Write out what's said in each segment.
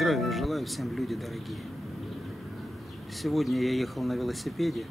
Здравия желаю всем, люди дорогие. Сегодня я ехал на велосипеде,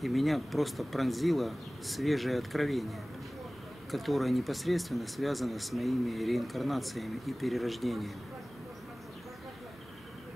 и меня просто пронзило свежее откровение, которое непосредственно связано с моими реинкарнациями и перерождениями.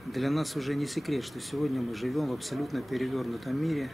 Для нас уже не секрет, что сегодня мы живем в абсолютно перевернутом мире,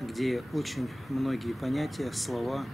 где очень многие понятия, слова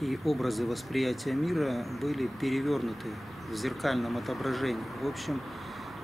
и образы восприятия мира были перевернуты в зеркальном отображении. В общем,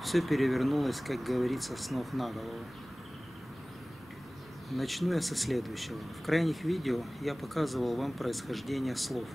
все перевернулось, как говорится, с ног на голову. Начну я со следующего. В крайних видео я показывал вам происхождение слов.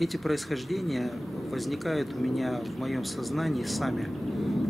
Эти происхождения возникают у меня в моем сознании сами,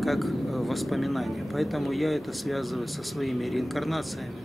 как э, воспоминания. Поэтому я это связываю со своими реинкарнациями.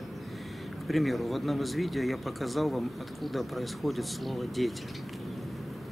К примеру, в одном из видео я показал вам, откуда происходит слово «дети».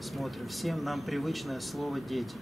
Смотрим. Всем нам привычное слово «дети».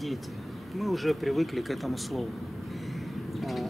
Дети. Мы уже привыкли к этому слову.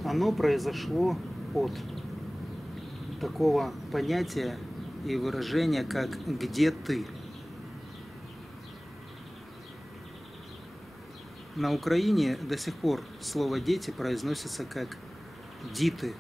А, оно произошло от такого понятия и выражения, как «где ты?». На Украине до сих пор слово «дети» произносится как «диты»,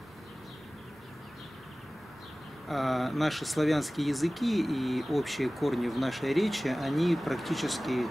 а наши славянские языки и общие корни в нашей речи, они практически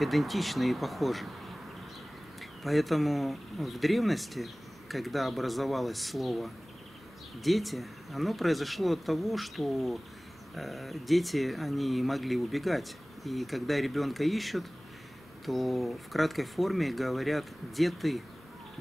идентичны и похожи. Поэтому в древности, когда образовалось слово «дети», оно произошло от того, что э, дети, они могли убегать. И когда ребенка ищут, то в краткой форме говорят «деты»,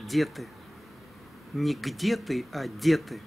«деты». Не «где ты», а «деты».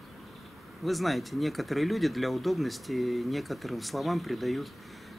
Вы знаете, некоторые люди для удобности некоторым словам придают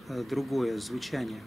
э, другое звучание.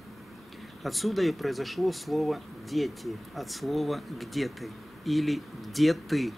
Отсюда и произошло слово «дети», от слова «где ты» или «где ты»,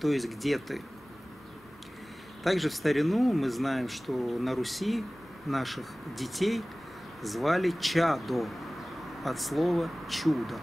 то есть «где ты». Также в старину мы знаем, что на Руси наших детей звали Чадо, от слова «чудо».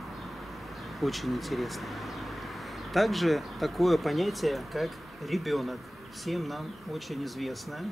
Очень интересно. Также такое понятие, как ребенок – всем нам очень известная.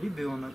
Ребенок.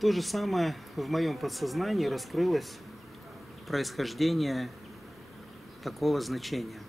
То же самое в моем подсознании раскрылось происхождение такого значения.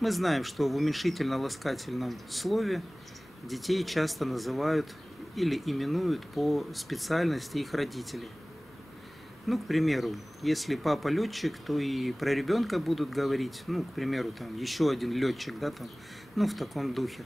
Мы знаем, что в уменьшительно-ласкательном слове детей часто называют или именуют по специальности их родителей. Ну, к примеру, если папа летчик, то и про ребенка будут говорить, ну, к примеру, там еще один летчик, да, там, ну, в таком духе.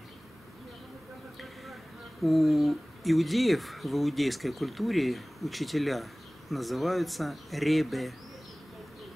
У иудеев в иудейской культуре учителя называются ребе,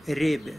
ребе.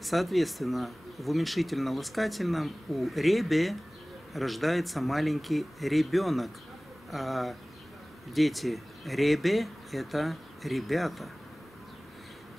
Соответственно, в уменьшительно-ласкательном у ребе рождается маленький ребенок, а дети ребе – это ребята.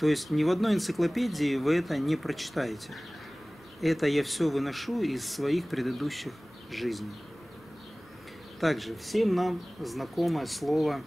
То есть ни в одной энциклопедии вы это не прочитаете. Это я все выношу из своих предыдущих жизней. Также всем нам знакомое слово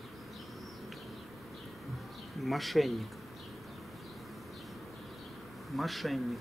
мошенник. Мошенник.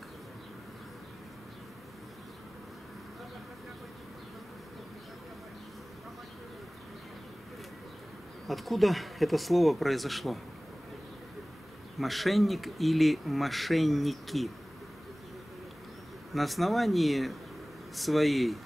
Откуда это слово произошло? Мошенник или мошенники? На основании своей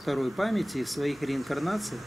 второй памяти, своих реинкарнаций,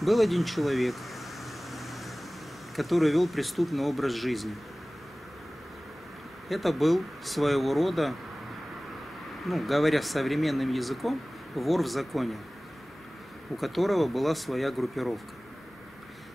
был один человек, который вел преступный образ жизни. Это был своего рода, ну, говоря современным языком, вор в законе, у которого была своя группировка.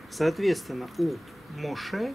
Соответственно, у Моше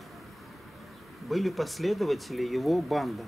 были последователи его банда.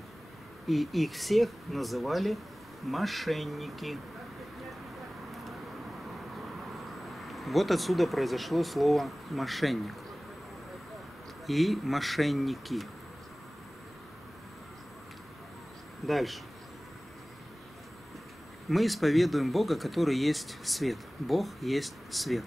И их всех называли мошенники. Вот отсюда произошло слово мошенник и мошенники. Дальше. Мы исповедуем Бога, который есть свет. Бог есть свет.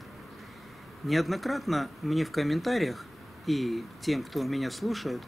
Неоднократно мне в комментариях и тем, кто меня слушает,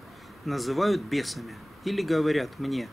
называют бесами. Или говорят мне,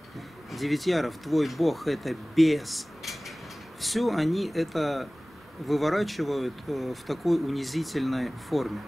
Девятьяров, твой бог это бес. Все они это выворачивают э, в такой унизительной форме.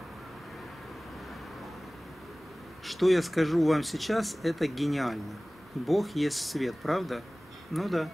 Что я скажу вам сейчас, это гениально. Бог есть свет, правда? Ну да.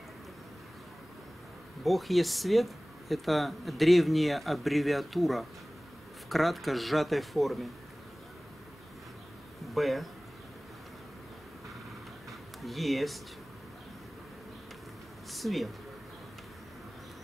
Бог есть свет – это древняя аббревиатура в кратко сжатой форме. Б есть свет.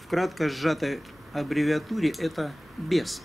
В кратко сжатой аббревиатуре это без.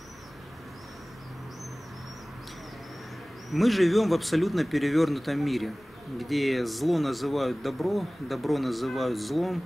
Мы живем в абсолютно перевернутом мире, где зло называют добро, добро называют злом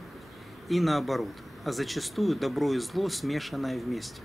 и наоборот, а зачастую добро и зло смешанное вместе.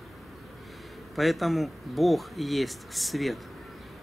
Поэтому Бог есть свет.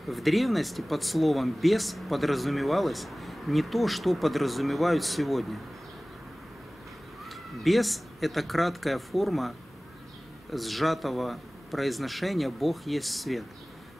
В древности под словом «бес» подразумевалось не то, что подразумевают сегодня. Бес – это краткая форма сжатого произношения «Бог есть свет».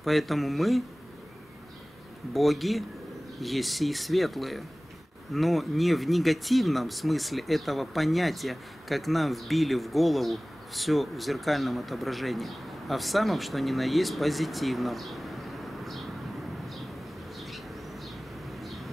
Поэтому мы, боги, еси светлые. Но не в негативном смысле этого понятия, как нам вбили в голову все в зеркальном отображении, а в самом, что ни на есть, позитивном.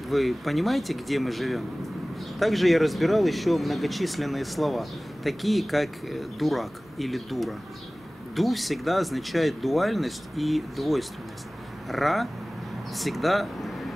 Вы понимаете, где мы живем? Также я разбирал еще многочисленные слова, такие как э, дурак или дура. Ду всегда означает дуальность и двойственность. Ра всегда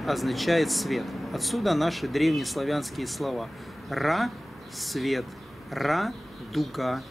означает свет. Отсюда наши древнеславянские слова. Ра – свет, ра – дуга,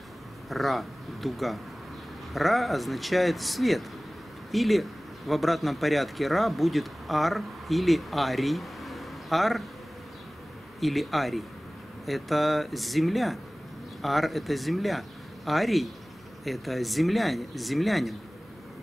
ра – дуга. Ра означает свет. Или в обратном порядке ра будет ар или ари. Ар или арий – это земля. Ар – это земля. Арий – это землянин, землянин.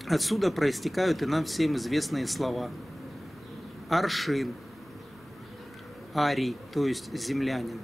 Отсюда проистекают и нам всем известные слова. Аршин, Арий, то есть землянин.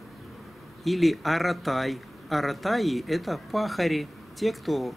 Или Аратай. Аратаи – это пахари, те, кто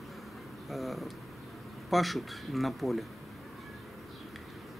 э, пашут на поле.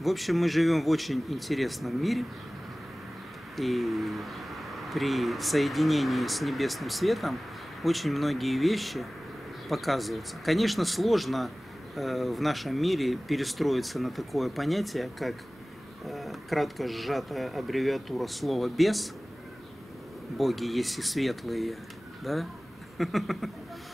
В общем, мы живем в очень интересном мире – и при соединении с небесным светом очень многие вещи показываются. Конечно, сложно э, в нашем мире перестроиться на такое понятие, как э, кратко сжатая аббревиатура слова «без», «боги есть и светлые», да?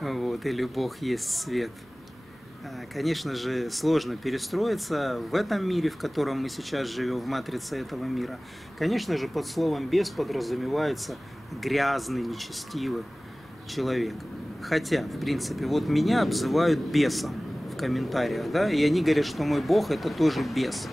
Вот, или «Бог есть свет». А, конечно же, сложно перестроиться в этом мире, в котором мы сейчас живем, в матрице этого мира. Конечно же, под словом «без» подразумевается грязный, нечестивый человек. Хотя, в принципе, вот меня обзывают бесом в комментариях, да, и они говорят, что мой бог это тоже бес.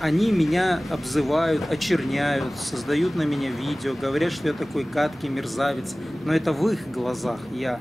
Они меня обзывают, очерняют, создают на меня видео, говорят, что я такой гадкий мерзавец, но это в их глазах я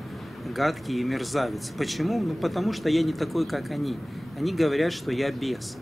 гадкий и мерзавец. Почему? Ну, потому что я не такой, как они. Они говорят, что я бес.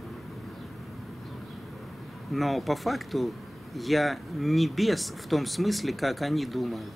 Но по факту я не бес в том смысле, как они думают.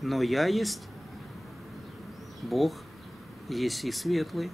Но я есть Бог, есть и светлый.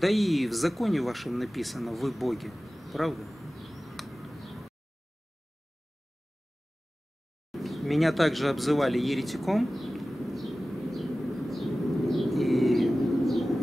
Да и в законе вашем написано, вы боги. Правда? Меня также обзывали еретиком,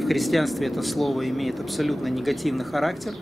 Христианстве это слово имеет абсолютно негативный характер,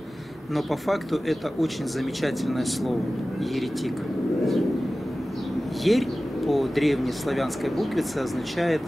но по факту это очень замечательное слово – еретик. Ерь по древнеславянской буквице означает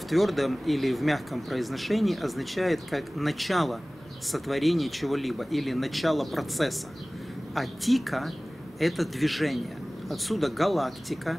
в твердом или в мягком произношении означает как начало сотворения чего-либо или начало процесса. А тика – это движение. Отсюда галактика,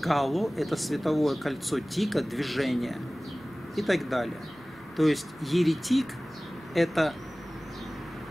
гало – это световое кольцо, тика – движение – и так далее. То есть еретик – это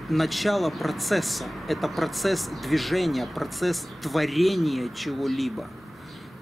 начало процесса, это процесс движения, процесс творения чего-либо.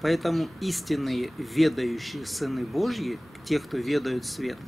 Поэтому истинные ведающие сыны Божьи, те, кто ведают свет,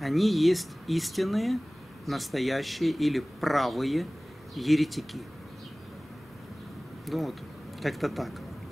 они есть истинные, настоящие или правые еретики. Ну вот, как-то так.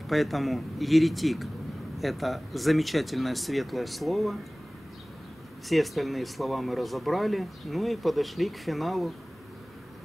Поэтому еретик – это замечательное светлое слово – все остальные слова мы разобрали. Ну и подошли к финалу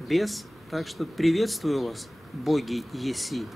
без. Так что приветствую вас, боги Еси,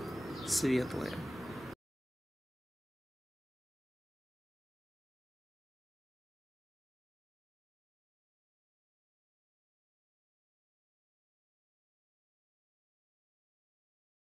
светлые.